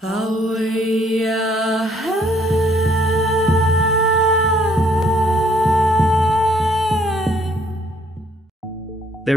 There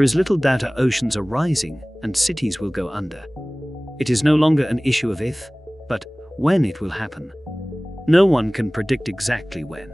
is little doubt our oceans are rising and cities will go under. It is no longer an issue of if, but when it will happen. No one can predict exactly when.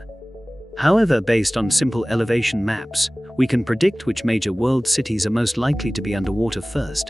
However, based on simple elevation maps, we can predict which major world cities are most likely to be underwater first.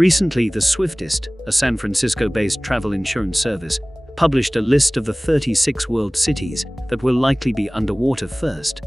Recently, the Swiftest, a San Francisco based travel insurance service, published a list of the 36 world cities that will likely be underwater first.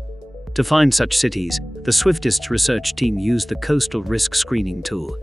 To find such cities, the Swiftest research team used the Coastal Risk Screening tool.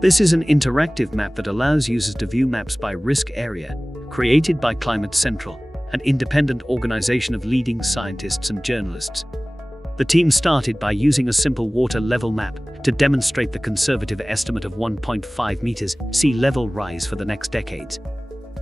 This is an interactive map that allows users to view maps by risk area, created by Climate Central, an independent organization of leading scientists and journalists. The team started by using a simple water level map to demonstrate the conservative estimate of 1.5 meters sea level rise for the next decades.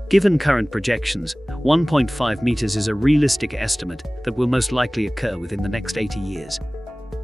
Given current projections, 1.5 meters is a realistic estimate that will most likely occur within the next 80 years.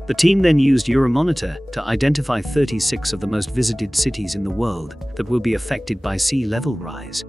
The team then used Euromonitor to identify 36 of the most visited cities in the world that will be affected by sea level rise.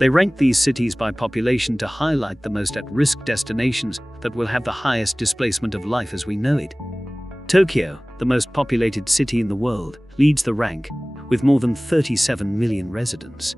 They ranked these cities by population to highlight the most at risk destinations that will have the highest displacement of life as we know it. Tokyo, the most populated city in the world, leads the rank, with more than 37 million residents.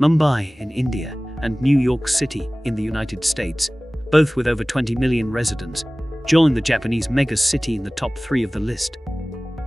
Mumbai in India and New York City in the United States, both with over 20 million residents, join the Japanese mega city in the top three of the list.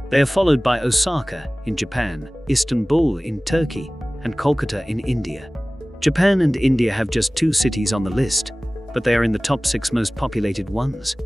They are followed by Osaka in Japan, Istanbul in Turkey, and Kolkata in India. Japan and India have just two cities on the list, but they are in the top six most populated ones.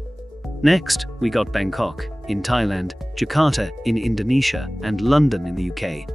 Next, we got Bangkok in Thailand, Jakarta in Indonesia, and London in the UK.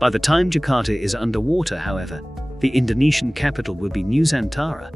By the time Jakarta is underwater, however, the Indonesian capital will be Nusantara,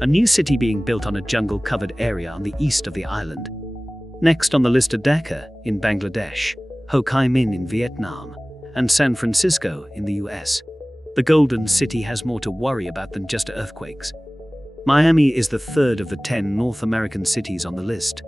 a new city being built on a jungle covered area on the east of the island. Next on the list are Dhaka in Bangladesh, Ho Chi Minh in Vietnam, and San Francisco in the US. The Golden City has more to worry about than just earthquakes. Miami is the third of the 10 North American cities on the list.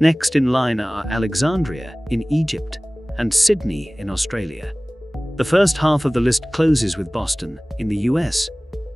Next in line are Alexandria in Egypt and Sydney in Australia. The first half of the list closes with Boston in the US,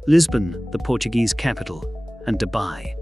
Lisbon, the Portuguese capital, and Dubai.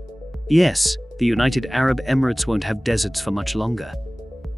Yes, the United Arab Emirates won't have deserts for much longer.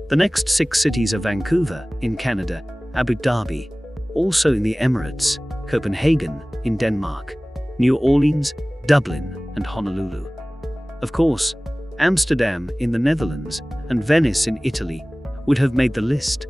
The next six cities are Vancouver in Canada, Abu Dhabi, also in the Emirates, Copenhagen in Denmark, New Orleans, Dublin, and Honolulu. Of course, Amsterdam in the Netherlands and Venice in Italy would have made the list.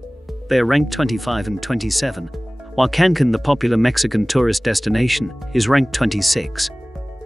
They are ranked 25 and 27, while Cancun, the popular Mexican tourist destination, is ranked 26.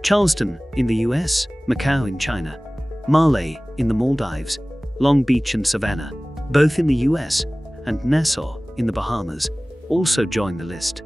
Charleston in the US, Macau in China, Male in the Maldives, Long Beach and Savannah, both in the US, and Nassau in the Bahamas, also join the list.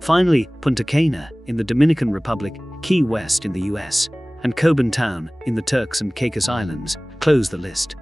Finally, Punta Cana in the Dominican Republic, Key West in the US, and Cockburn Town in the Turks and Caicos Islands close the list.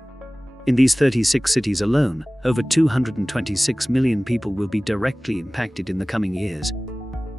In these 36 cities alone, over 226 million people will be directly impacted in the coming years.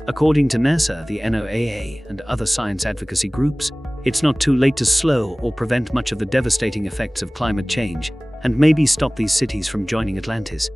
According to NASA, the NOAA, and other science advocacy groups, it's not too late to slow or prevent much of the devastating effects of climate change, and maybe stop these cities from joining Atlantis.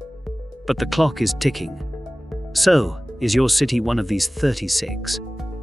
But the clock is ticking. So, is your city one of these 36?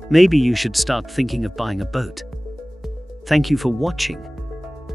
Maybe you should start thinking of buying a boat. Thank you for watching.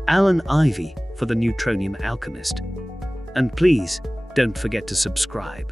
Alan Ivy for the Neutronium Alchemist. And please, don't forget to subscribe.